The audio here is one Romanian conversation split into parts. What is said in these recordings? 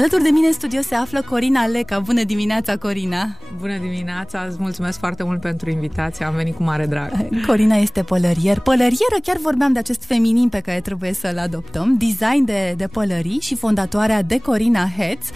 Alături de mine în studio se află Corina Leca. Bună dimineața, Corina! Bună dimineața, îți mulțumesc foarte mult pentru invitație, am venit cu mare drag. Corina este pălărier. Pălărieră, chiar vorbeam de acest feminin pe care trebuie să-l adoptăm, design de, de pălării și fondatoarea de Corina Heads.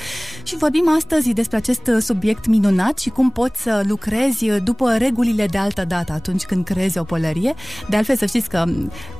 Și vorbim astăzi despre acest subiect minunat și cum poți să lucrezi după regulile de altă dată atunci când creezi o pălărie. De altfel să știți că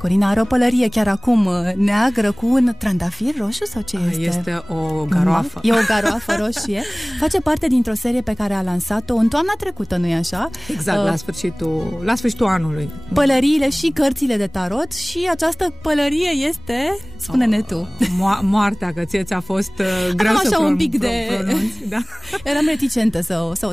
Corina are o pălărie chiar acum neagră cu un trandafir roșu sau ce este? Este o garoafă. E o garoafă roșie. Face parte dintr-o serie pe care a lansat-o în toamna trecută, nu-i așa? Exact, uh, la sfârșitul, la sfârșitul anului. Pălăriile și cărțile de tarot și această pălărie este, spune-ne tu. Mo- moartea, că ție ți-a fost uh, greu Am să așa pro- un pic de... pronunți, da? Eram reticentă să o, să o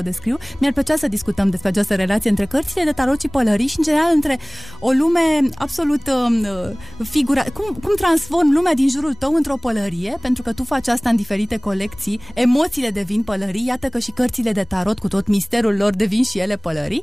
descriu. Mi-ar plăcea să discutăm despre această relație între cărțile de tarot și pălării și, în general, între o lume absolut uh, figura... Cum, cum transform lumea din jurul tău într-o pălărie, pentru că tu faci asta în diferite colecții, emoțiile devin pălării, iată că și cărțile de tarot cu tot misterul lor devin și ele pălării.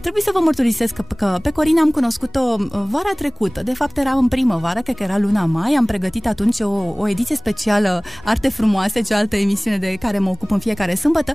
Trebuie să vă mărturisesc că, că pe Corina am cunoscut-o uh, vara trecută, de fapt era în primăvară, cred că era luna mai, am pregătit atunci o, o ediție specială Arte Frumoase, cealaltă emisiune de care mă ocup în fiecare sâmbătă.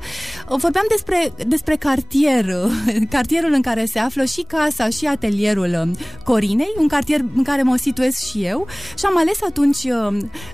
Uh, Vorbeam despre, despre cartier, uh, cartierul în care se află și casa și atelierul Corinei, un cartier în care mă situez și eu și am ales atunci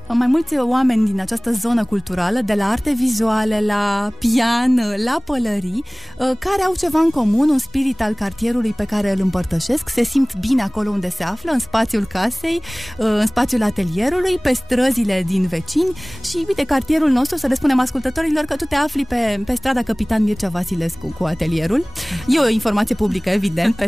mai mulți oameni din această zonă culturală, de la arte vizuale, la pian, la pălării, care au ceva în comun, un spirit al cartierului pe care îl împărtășesc, se simt bine acolo unde se află, în spațiul casei, în spațiul atelierului, pe străzile din vecini și, uite, cartierul nostru, să le spunem ascultătorilor că tu te afli pe, pe strada Capitan Mircea Vasilescu cu atelierul. E o informație publică, evident, pe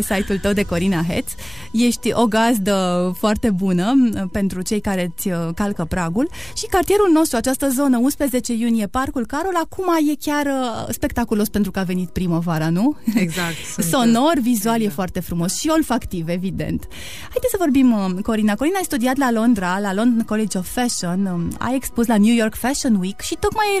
site-ul tău de Corina Hetz. Ești o gazdă foarte bună pentru cei care îți calcă pragul și cartierul nostru, această zonă 11 iunie, Parcul Carol, acum e chiar spectaculos pentru că a venit primăvara, nu? Exact. Sonor, vizual exact. e foarte frumos și olfactiv, evident. Haideți să vorbim, Corina. Corina ai studiat la Londra, la London College of Fashion, ai expus la New York Fashion Week și tocmai ai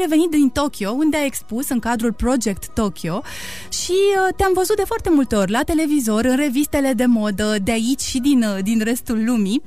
revenit din Tokyo, unde ai expus în cadrul Project Tokyo și te-am văzut de foarte multe ori la televizor, în revistele de modă de aici și din, din restul lumii.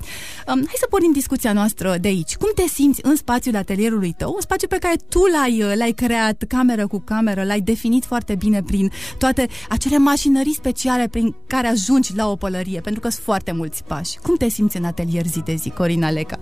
Hai să pornim discuția noastră de aici. Cum te simți în spațiul atelierului tău, un spațiu pe care tu l-ai, l-ai creat cameră cu cameră, l-ai definit foarte bine prin toate acele mașinării speciale prin care ajungi la o pălărie, pentru că sunt foarte mulți pași. Cum te simți în atelier zi de zi, Corina Leca?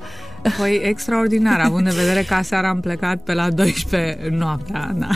Păi extraordinar, având în vedere că seara am plecat pe la 12 noaptea. Da.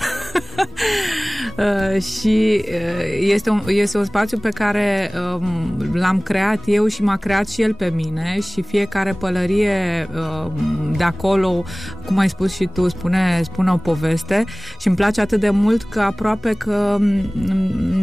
Uh, și uh, este, un, este un spațiu pe care um, l-am creat eu și m-a creat și el pe mine și fiecare pălărie uh, de acolo, cum ai spus și tu, spune, spune o poveste și îmi place atât de mult că aproape că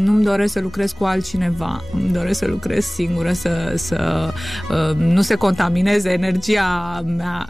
nu-mi doresc să lucrez cu altcineva, îmi doresc să lucrez singură, să, să uh, nu se contamineze energia mea,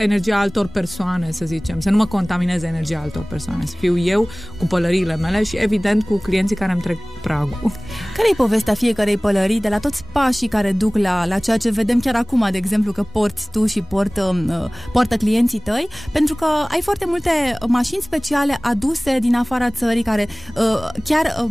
energia altor persoane, să zicem, să nu mă contamineze energia altor persoane, să fiu eu cu pălăriile mele și evident cu clienții care îmi trec pragul. Care e povestea fiecarei pălării de la toți pașii care duc la, la ceea ce vedem chiar acum, de exemplu, că porți tu și portă, uh, poartă clienții tăi, pentru că ai foarte multe mașini speciale aduse din afara țării care uh, chiar uh,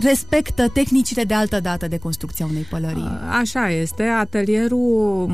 respectă tehnicile de altă dată de construcția unei pălării. Așa este. Atelierul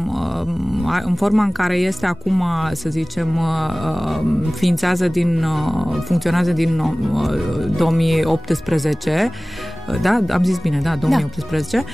în forma în care este acum, să zicem, ființează din, funcționează din 2018 da, am zis bine, da, 2018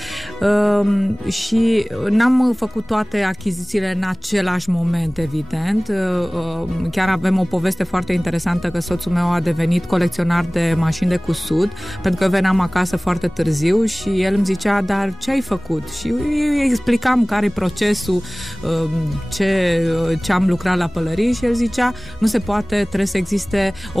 da. Uh, și n-am făcut toate achizițiile în același moment, evident. Uh, chiar avem o poveste foarte interesantă că soțul meu a devenit colecționar de mașini de cusut, pentru că veneam acasă foarte târziu și el îmi zicea, dar ce ai făcut? Și eu îi explicam care e procesul, uh, ce, ce am lucrat la pălării și el zicea, nu se poate, trebuie să existe o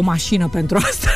mașină pentru asta.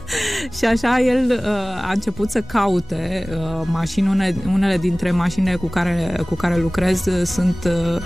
și așa el uh, a început să caute uh, mașini, une, unele dintre mașinile cu care, cu care lucrez uh, sunt uh,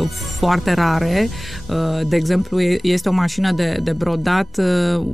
uh, foarte rare. Uh, de exemplu, este o mașină de, de brodat, uh,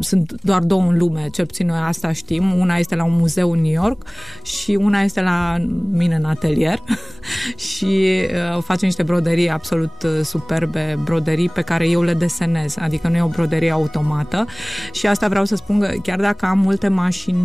sunt doar două în lume, cel puțin noi asta știm. Una este la un muzeu în New York și una este la mine în atelier și uh, face niște broderii absolut uh, superbe, broderii pe care eu le desenez, adică nu e o broderie automată și asta vreau să spun că chiar dacă am multe mașini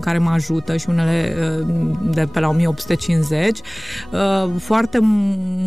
care mă ajută și unele uh, de pe la 1850, uh, foarte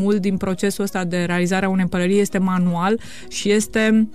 mult din procesul ăsta de realizare a unei pălării este manual și este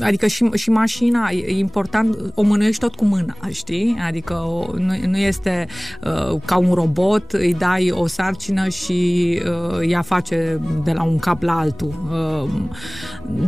adică și, și mașina, e important, o mânuiești tot cu mâna, știi? Adică o, nu, nu este uh, ca un robot, îi dai o sarcină și uh, ea face de la un cap la altul. Uh,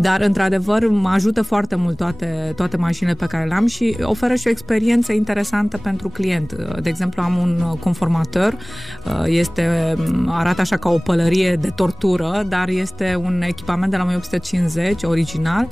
dar, într-adevăr, mă ajută foarte mult toate, toate mașinile pe care le am și oferă și o experiență interesantă pentru client. De exemplu, am un conformator, uh, este, arată așa ca o pălărie de tortură, dar este un echipament de la 1850, original,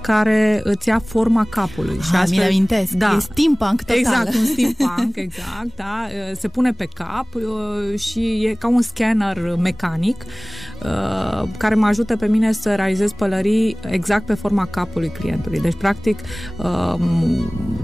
care îți ia forma capului. și astfel, mi amintesc. Da, e steampunk total. Exact, un steampunk, exact, da. Se pune pe cap și e ca un scanner mecanic care mă ajută pe mine să realizez pălării exact pe forma capului clientului. Deci, practic,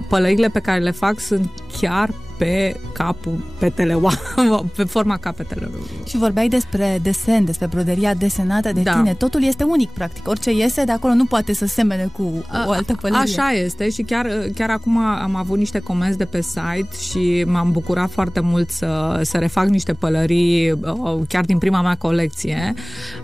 pălările pe care le fac sunt chiar pe capul petele, pe forma capetelor. Și vorbeai despre desen, despre broderia desenată de da. tine. Totul este unic, practic. Orice iese de acolo nu poate să semene cu o altă pălărie. Așa este și chiar, chiar acum am avut niște comenzi de pe site și m-am bucurat foarte mult să, să refac niște pălării uh, chiar din prima mea colecție.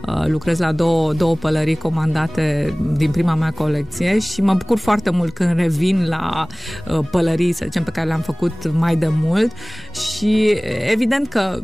Uh, lucrez la două, două pălării comandate din prima mea colecție și mă bucur foarte mult când revin la uh, pălării, să zicem, pe care le-am făcut mai de de mult și evident că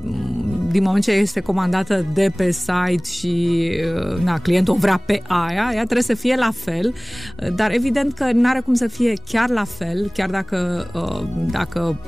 din moment ce este comandată de pe site și na, clientul o vrea pe aia, ea trebuie să fie la fel, dar evident că nu are cum să fie chiar la fel, chiar dacă, dacă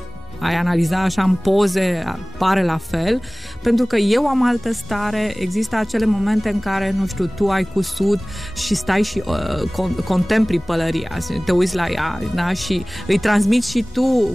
ai analiza așa în poze, pare la fel, pentru că eu am altă stare, există acele momente în care, nu știu, tu ai cusut și stai și uh, con- contempli pălăria, te uiți la ea, da? și îi transmiți și tu uh,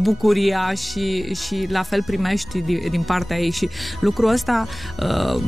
bucuria și, și la fel primești din, din partea ei și lucrul ăsta uh,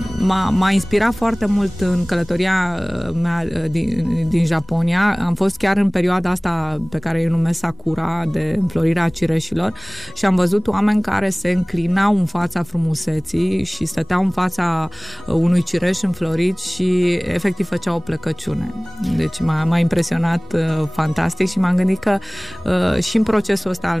m-a, m-a inspirat foarte mult în călătoria uh, mea uh, din, din Japonia. Am fost chiar în perioada asta pe care eu numesc Sakura, de înflorirea cireșilor și am văzut oameni care se înclinau în fața frumuseții și stăteau în fața uh, unui cireș înflorit și efectiv făceau o plecăciune. Deci m-a, m-a impresionat uh, fantastic și m-am gândit că uh, și în procesul ăsta al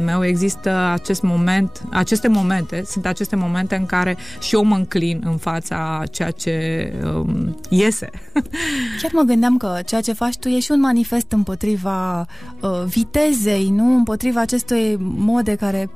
meu există acest moment, aceste momente, sunt aceste momente în care și eu mă înclin în fața ceea ce um, iese. Chiar mă gândeam că ceea ce faci tu e și un manifest împotriva uh, vitezei, nu? Împotriva acestui mode care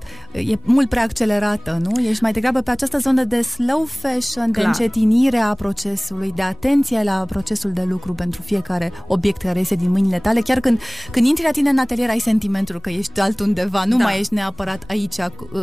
e mult prea accelerată, nu? Ești mai degrabă pe această zonă de slow fashion, Clar. de încetinire a procesului, de atenție la procesul de lucru pentru fiecare obiect care iese din mâinile tale. Chiar când, când intri la tine în atelier, ai sentimentul că ești altundeva, nu da. mai ești neapărat aici,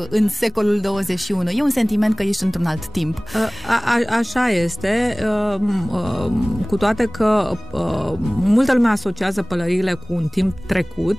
în secolul 21. E un sentiment că ești într-un alt timp. A, a, așa este, cu toate că multă lume asociază pălăriile cu un timp trecut.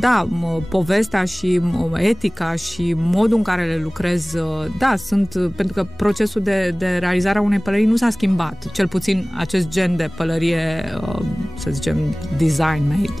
Da, povestea și etica și modul în care le lucrez, uh, da, sunt, uh, pentru că procesul de, de realizare a unei pălării nu s-a schimbat, cel puțin acest gen de pălărie, uh, să zicem, design-made.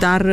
Dar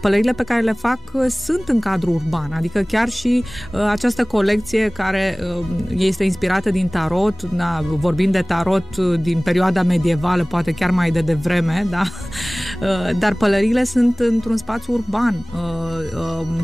pălările pe care le fac sunt în cadru urban, adică chiar și această colecție care este inspirată din tarot, da, vorbim de tarot din perioada medievală, poate chiar mai de devreme, da? dar pălările sunt într-un spațiu urban, Um,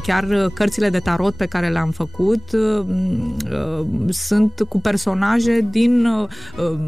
chiar cărțile de tarot pe care le-am făcut um, uh, sunt cu personaje din, uh, um,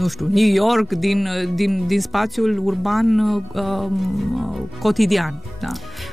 nu știu, New York, din, din, din spațiul urban cotidian. Da.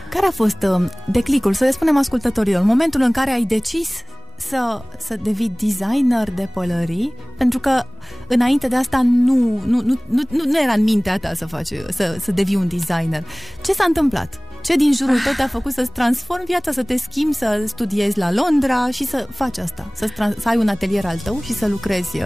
Care a fost declicul, să le spunem ascultătorilor, momentul în care ai decis să, să devii designer de pălării, pentru că înainte de asta nu, nu, nu, nu, nu era în mintea ta să faci, să, să devii un designer. Ce s-a întâmplat? Ce din jurul tău te-a făcut să-ți transformi viața, să te schimbi, să studiezi la Londra și să faci asta, să, trans- să ai un atelier al tău și să lucrezi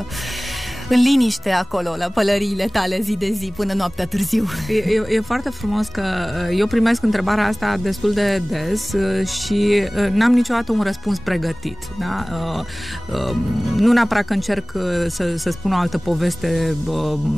în liniște acolo, la pălăriile tale zi de zi, până noaptea târziu. E, e, e foarte frumos că uh, eu primesc întrebarea asta destul de des uh, și uh, n-am niciodată un răspuns pregătit. Da? Nu neapărat că încerc să, să spun o altă poveste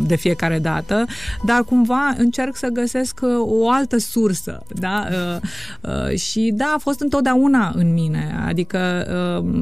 de fiecare dată, dar cumva încerc să găsesc o altă sursă. Da? Și da, a fost întotdeauna în mine. Adică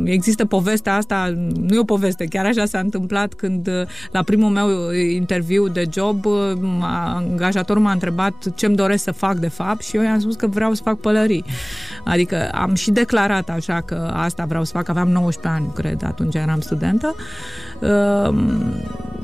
există povestea asta, nu e o poveste, chiar așa s-a întâmplat când la primul meu interviu de job angajatorul m-a întrebat ce îmi doresc să fac de fapt și eu i-am spus că vreau să fac pălării. Adică am și declarat așa că asta vreau să fac, aveam 19 ani, cred, atunci eram studentă. Uh,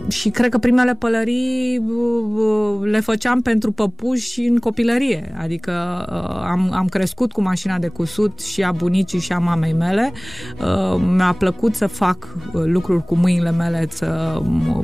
și cred că primele pălării uh, le făceam pentru păpuși în copilărie. Adică uh, am, am crescut cu mașina de cusut și a bunicii și a mamei mele. Uh, mi-a plăcut să fac uh, lucruri cu mâinile mele, să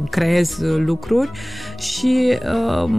creez lucruri și uh,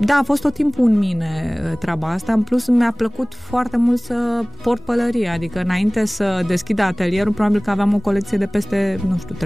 da, a fost tot timpul în mine uh, treaba asta. În plus, mi-a plăcut foarte mult să port pălărie. Adică, înainte să deschid atelierul, probabil că aveam o colecție de peste, nu știu,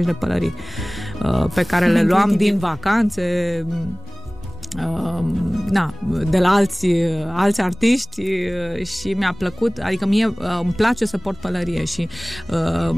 30-40 de pălării uh, pe care le luam din vacanțe, Um, na, de la alți, alți artiști uh, și mi-a plăcut, adică mie uh, îmi place să port pălărie și uh,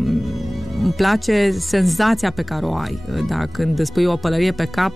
îmi place senzația pe care o ai, da, când îți pui o pălărie pe cap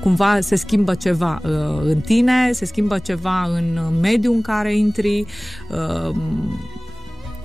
cumva se schimbă ceva în tine, se schimbă ceva în mediul în care intri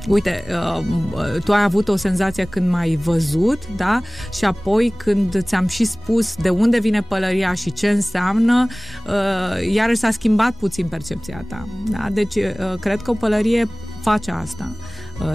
uite, uh, tu ai avut o senzație când m-ai văzut, da? Și apoi când ți-am și spus de unde vine pălăria și ce înseamnă, uh, iarăși s-a schimbat puțin percepția ta. Da? Deci, uh, cred că o pălărie face asta.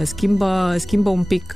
Schimbă, schimbă un pic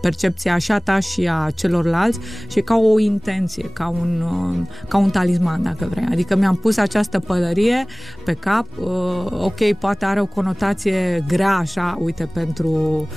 percepția și a ta și a celorlalți și ca o intenție, ca un, uh, ca un talisman, dacă vrei. Adică mi-am pus această pălărie pe cap, uh, ok, poate are o conotație grea așa, uite, pentru,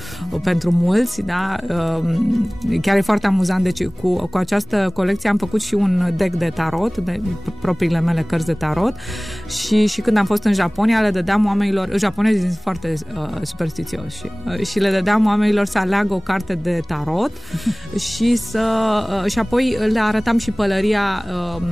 pentru mulți, da? Uh, chiar e foarte amuzant, deci cu, cu această colecție am făcut și un deck de tarot, de propriile mele cărți de tarot și, și când am fost în Japonia le dădeam oamenilor, japonezii sunt foarte uh, superstițioși uh, și le dădeam oamenilor să aleagă o carte de tarot și să uh, și apoi le arătam și pălăria um,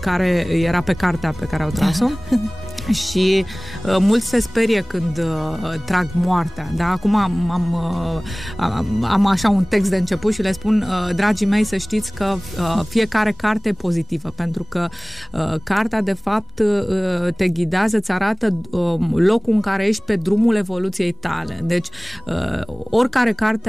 care era pe cartea pe care au tras-o. și uh, mulți se sperie când uh, trag moartea. Da? Acum am, am, uh, am, am așa un text de început și le spun, uh, dragii mei, să știți că uh, fiecare carte e pozitivă, pentru că uh, cartea, de fapt, uh, te ghidează, îți arată uh, locul în care ești pe drumul evoluției tale. Deci, uh, oricare carte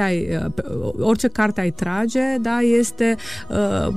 ai, uh, orice carte ai trage, da, este uh,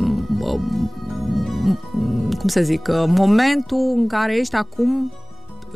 cum să zic, uh, momentul în care ești acum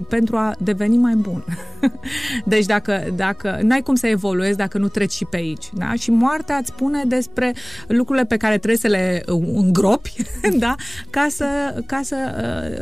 pentru a deveni mai bun. deci dacă, dacă n-ai cum să evoluezi dacă nu treci și pe aici. Da? Și moartea îți spune despre lucrurile pe care trebuie să le uh, îngropi da? ca să, ca să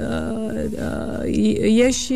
uh, uh, ieși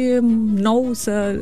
nou, să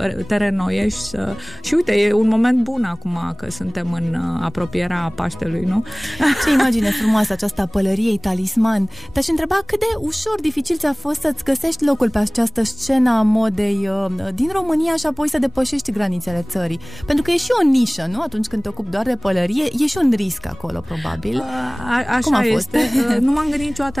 uh, te renoiești. Să... Și uite, e un moment bun acum că suntem în uh, apropierea Paștelui, nu? Ce imagine frumoasă aceasta a pălăriei talisman. Te-aș întreba cât de ușor, dificil ți-a fost să-ți găsești locul pe această scenă a modei uh, din România și apoi să depășești granițele țării. Pentru că e și o nișă, nu? Atunci când te ocupi doar de pălărie, e și un risc acolo, probabil. A, așa Cum a fost? este. nu m-am gândit niciodată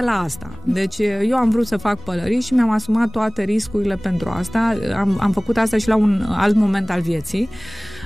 la asta. Deci eu am vrut să fac pălării și mi-am asumat toate riscurile pentru asta. Am, am făcut asta și la un alt moment al vieții. Uh,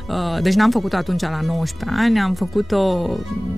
deci n-am făcut-o atunci la 19 ani, am făcut-o,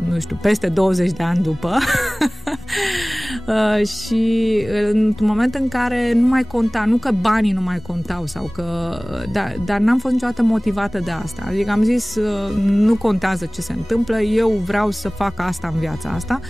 nu știu, peste 20 de ani după. Uh, și într-un moment în care nu mai conta, nu că banii nu mai contau sau că, dar, dar n-am fost niciodată motivată de asta. Adică am zis, uh, nu contează ce se întâmplă, eu vreau să fac asta în viața asta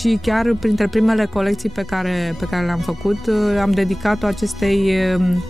și chiar printre primele colecții pe care, pe care le-am făcut, am dedicat-o acestei um,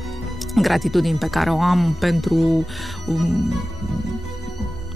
gratitudini pe care o am pentru um,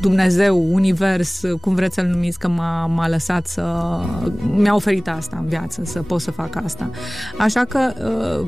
Dumnezeu, univers, cum vreți să-l numiți, că m-a, m-a lăsat să... mi-a oferit asta în viață, să pot să fac asta. Așa că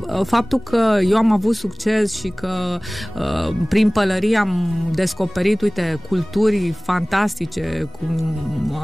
uh, faptul că eu am avut succes și că uh, prin pălărie am descoperit, uite, culturi fantastice, cum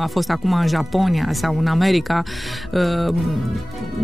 a fost acum în Japonia sau în America, uh,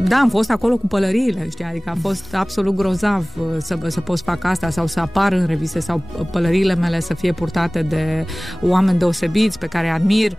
da, am fost acolo cu pălăriile, știi, adică a fost absolut grozav să, să pot să fac asta sau să apar în reviste sau pălăriile mele să fie purtate de oameni deosebiți pe care admir.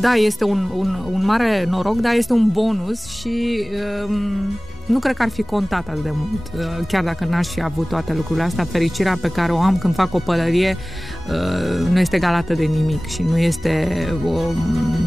Da, este un, un, un mare noroc, dar este un bonus și nu cred că ar fi contat atât de mult. Uh, chiar dacă n-aș fi avut toate lucrurile astea, fericirea pe care o am când fac o pălărie uh, nu este galată de nimic și nu este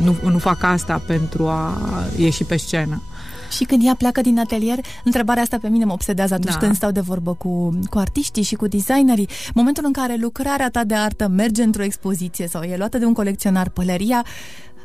nu, nu fac asta pentru a ieși pe scenă. Și când ea pleacă din atelier, întrebarea asta pe mine mă obsedează atunci da. când stau de vorbă cu, cu artiștii și cu designerii. Momentul în care lucrarea ta de artă merge într-o expoziție sau e luată de un colecționar, pălăria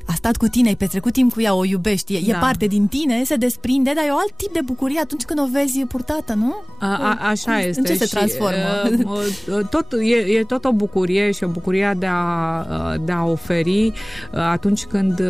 a stat cu tine, ai petrecut timp cu ea, o iubești, e, da. e parte din tine, se desprinde, dar e alt tip de bucurie atunci când o vezi purtată, nu? A, a, așa cum, este. În ce se transformă? Uh, tot, e, e tot o bucurie și o bucurie de a, de a oferi atunci când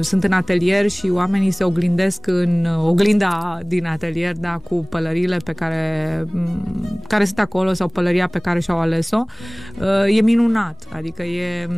sunt în atelier și oamenii se oglindesc în oglinda din atelier, da, cu pălările pe care, care sunt acolo sau pălăria pe care și-au ales-o. E minunat, adică e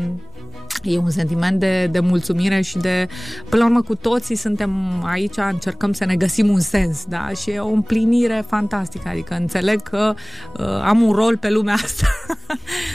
E un sentiment de, de mulțumire și de, până la urmă, cu toții suntem aici, încercăm să ne găsim un sens, da? Și e o împlinire fantastică, adică înțeleg că uh, am un rol pe lumea asta.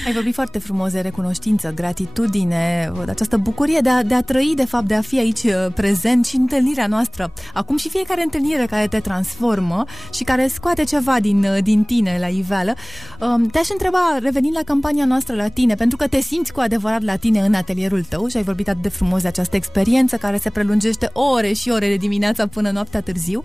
Ai vorbit foarte frumos de recunoștință, gratitudine, această bucurie de a, de a trăi, de fapt, de a fi aici uh, prezent și întâlnirea noastră. Acum și fiecare întâlnire care te transformă și care scoate ceva din, uh, din tine la iveală. Um, te-aș întreba, revenind la campania noastră la tine, pentru că te simți cu adevărat la tine în atelier atelierul tău și ai vorbit atât de frumos de această experiență care se prelungește ore și ore de dimineața până noaptea târziu.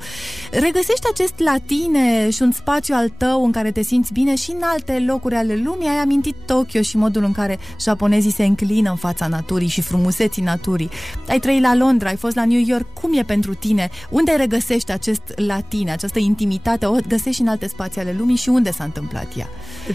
Regăsești acest la tine și un spațiu al tău în care te simți bine și în alte locuri ale lumii. Ai amintit Tokyo și modul în care japonezii se înclină în fața naturii și frumuseții naturii. Ai trăit la Londra, ai fost la New York. Cum e pentru tine? Unde regăsești acest la tine, această intimitate? O găsești și în alte spații ale lumii și unde s-a întâmplat ea?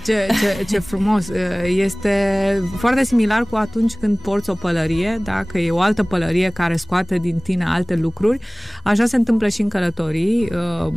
Ce, ce, ce frumos! Este foarte similar cu atunci când porți o pălărie, da? Că e o altă pălărie care scoate din tine alte lucruri. Așa se întâmplă și în călătorii. Uh,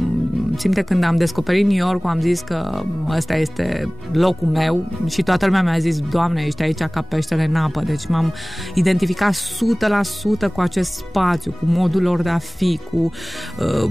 simte când am descoperit New York, am zis că ăsta este locul meu și toată lumea mi-a zis, Doamne, ești aici ca peștele în apă. Deci m-am identificat 100% cu acest spațiu, cu modul lor de a fi, cu uh,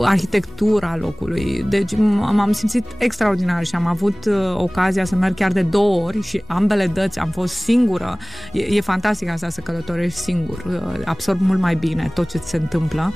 arhitectura locului. Deci m-am simțit extraordinar și am avut uh, ocazia să merg chiar de două ori și ambele dăți am fost singură. E, e fantastic asta să călătorești singur. Uh, absorb mult mai bine tot ce ți se întâmplă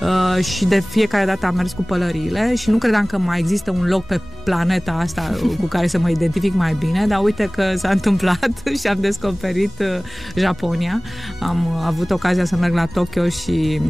uh, și de fiecare dată am mers cu pălăriile și nu credeam că mai există un loc pe planeta asta cu care să mă identific mai bine, dar uite că s-a întâmplat și am descoperit uh, Japonia. Am avut ocazia să merg la Tokyo și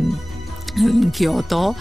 în Kyoto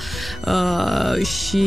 uh, și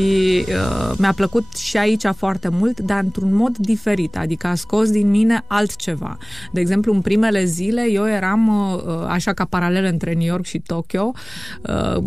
uh, mi-a plăcut și aici foarte mult, dar într-un mod diferit, adică a scos din mine altceva. De exemplu, în primele zile eu eram uh, așa ca paralel între New York și Tokyo. Uh,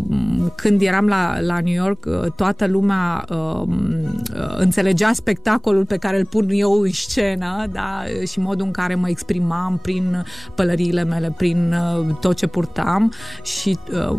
când eram la, la New York, uh, toată lumea uh, uh, înțelegea spectacolul pe care îl pun eu în scenă da? și modul în care mă exprimam prin pălăriile mele, prin uh, tot ce purtam și uh,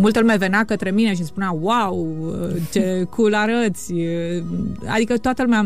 multă lume venea către mine și spunea wow, ce cool arăți adică toată lumea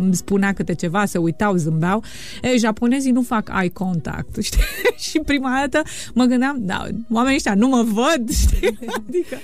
îmi spunea câte ceva, se uitau, zâmbeau e, japonezii nu fac eye contact știi? și prima dată mă gândeam da, oamenii ăștia nu mă văd știi? adică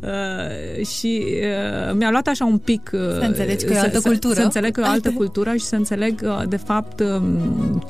uh, și uh, mi-a luat așa un pic uh, să înțelegi că e o altă cultură să, să înțeleg că e o altă cultură și să înțeleg uh, de fapt uh,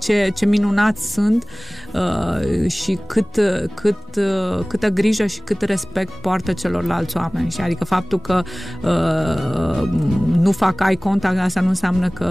ce, ce minunați sunt uh, și cât, cât, uh, câtă grijă și cât respect respect poartă celorlalți oameni. Și adică faptul că uh, nu fac ai contact, asta nu înseamnă că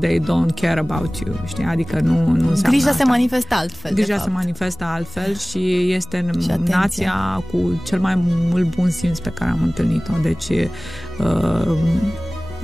they don't care about you, știi? Adică nu, nu înseamnă Grija asta. se manifestă altfel. Grija se manifestă altfel și este și nația cu cel mai mult bun simț pe care am întâlnit-o. Deci uh,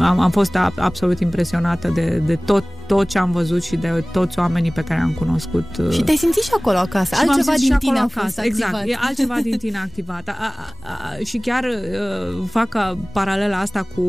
am, am fost absolut impresionată de, de tot tot ce am văzut și de toți oamenii pe care am cunoscut. Și te-ai simțit și acolo acasă. Și altceva din tine a fost acasă. Exact, e altceva din tine activat. A, a, a, și chiar uh, fac paralela asta cu,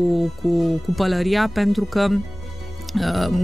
cu, cu pălăria pentru că Uh,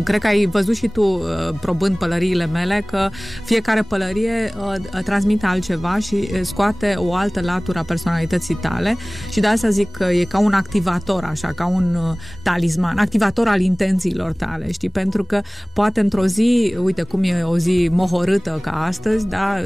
cred că ai văzut și tu, uh, probând pălăriile mele, că fiecare pălărie uh, transmite altceva și scoate o altă latură a personalității tale și de asta zic că e ca un activator, așa, ca un talisman, activator al intențiilor tale, știi? Pentru că poate într-o zi, uite cum e o zi mohorâtă ca astăzi, da?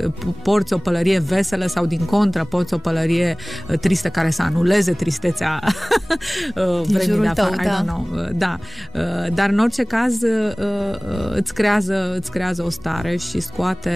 Porți o pălărie veselă sau din contră, porți o pălărie tristă care să anuleze tristețea vremii de afară. Tău, da. da. Dar în orice orice caz îți creează, îți creează o stare și scoate,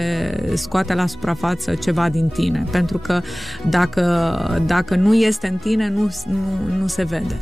scoate la suprafață ceva din tine. Pentru că dacă, dacă nu este în tine, nu, nu, nu se vede.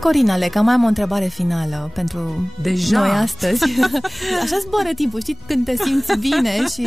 Corina Leca, mai am o întrebare finală pentru Deja. noi astăzi. Așa zboară timpul, știi, când te simți bine și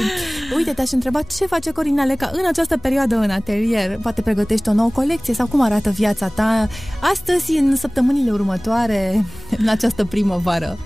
uite, te-aș întreba ce face Corina Leca în această perioadă în atelier. Poate pregătești o nouă colecție sau cum arată viața ta astăzi, în săptămânile următoare, în această primăvară?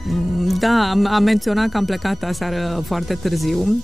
Da, am, am menționat că am plecat aseară foarte târziu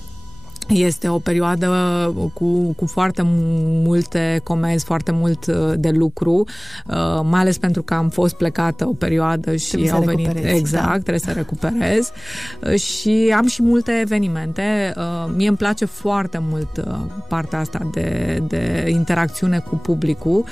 este o perioadă cu, cu foarte multe comenzi, foarte mult uh, de lucru, uh, mai ales pentru că am fost plecată o perioadă și trebuie au venit exact, da. trebuie să recuperez uh, și am și multe evenimente. Mie îmi place foarte mult partea asta de, de interacțiune cu publicul,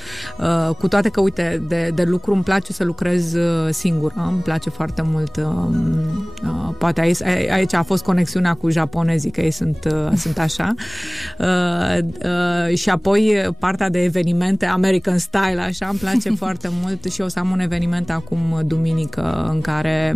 cu toate că, uite, de, de lucru îmi place să lucrez singură, îmi place foarte mult um, poate aici, aici a fost conexiunea cu japonezii, că ei sunt sunt așa. Uh, uh, și apoi partea de evenimente American Style, așa, îmi place foarte mult și o să am un eveniment acum duminică în care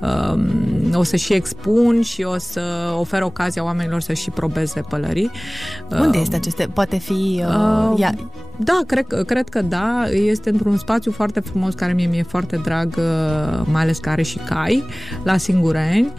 um, o să și expun și o să ofer ocazia oamenilor să și probeze pălării. Unde este aceste? Poate fi... Uh, uh, ia... Da, cred, cred că da. Este într-un spațiu foarte frumos care mie mi-e foarte drag, mai ales care și cai, la Singureni.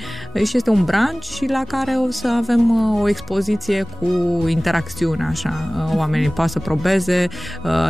Și este un branch și la care o să avem o expoziție cu interacțiune, așa. Oamenii pot să probeze.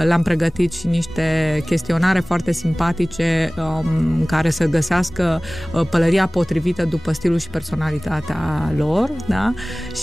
Le-am pregătit și niște chestionare foarte simpatice um, care să găsească pălăria potrivită după stilul și personalitatea lor, da?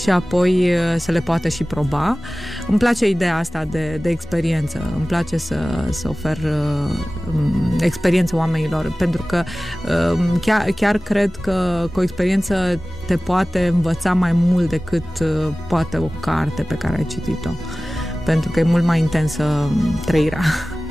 Și apoi să le poată și proba. Îmi place ideea asta de, de experiență. Îmi place să, să ofer uh, experiență oamenilor, pentru că uh, chiar, chiar cred că cu o experiență te poate învăța mai mult decât uh, poate o carte pe care ai citit-o. Pentru că e mult mai intensă trăirea.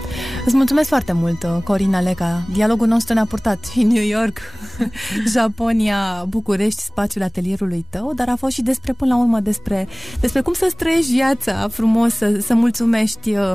Îți mulțumesc foarte mult, Corina Leca. Dialogul nostru ne-a purtat și New York, Japonia, București, spațiul atelierului tău, dar a fost și despre, până la urmă, despre, despre cum să-ți trăiești viața frumos, să, să mulțumești uh,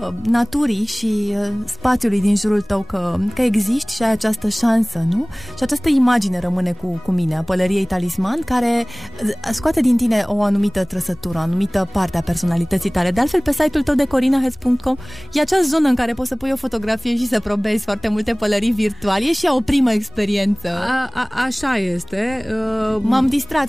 Uh, naturii și uh, spațiului din jurul tău că, că existi și ai această șansă, nu? Și această imagine rămâne cu, cu mine, a pălăriei talisman, care uh, scoate din tine o anumită trăsătură, o anumită parte a personalității tale. De altfel, pe site-ul tău de corinaheads.com e acea zonă în care poți să pui o fotografie și să probezi foarte multe pălării virtuale. E și o primă experiență. A, a, așa este. Uh, M-am distrat,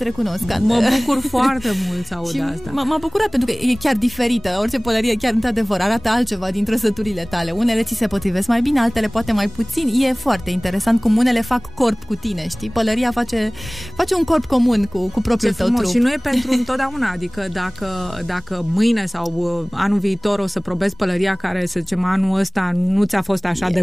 recunosc. Mă bucur foarte mult să aud asta. M-a bucurat pentru că e chiar diferită. Orice pălărie chiar într-adevăr arată altceva din trăsăturile tale. Unele ți se potrivesc mai bine, altele poate mai puțin. E foarte interesant cum unele fac corp cu tine, știi? Pălăria face, face un corp comun cu, cu propriul Ce tău trup. Și nu e pentru întotdeauna, adică dacă, dacă mâine sau uh, anul viitor o să probezi pălăria care, să zicem, anul ăsta nu ți-a fost așa e. de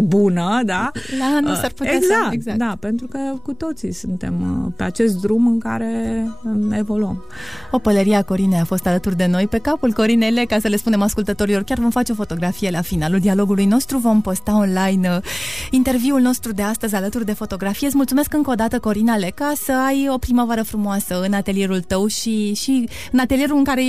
bună, da? La anul uh, s-ar putea exact, să... Exact, da, pentru că cu toții suntem uh, pe acest drum în care evoluăm. O pălăria Corine a fost alături de noi pe capul Corinele, ca să le spunem ascultătorilor, chiar vom face o fotografie fotografie la finalul dialogului nostru. Vom posta online uh, interviul nostru de astăzi alături de fotografie. Îți mulțumesc încă o dată, Corina Leca, să ai o primăvară frumoasă în atelierul tău și, și în atelierul în care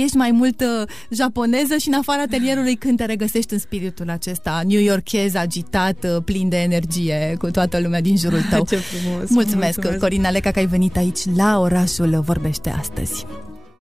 ești mai mult uh, japoneză și în afara atelierului când te regăsești în spiritul acesta new yorkez, agitat, uh, plin de energie cu toată lumea din jurul tău. Ce frumos! Mulțumesc, mulțumesc. Corina Leca, că ai venit aici la orașul Vorbește Astăzi.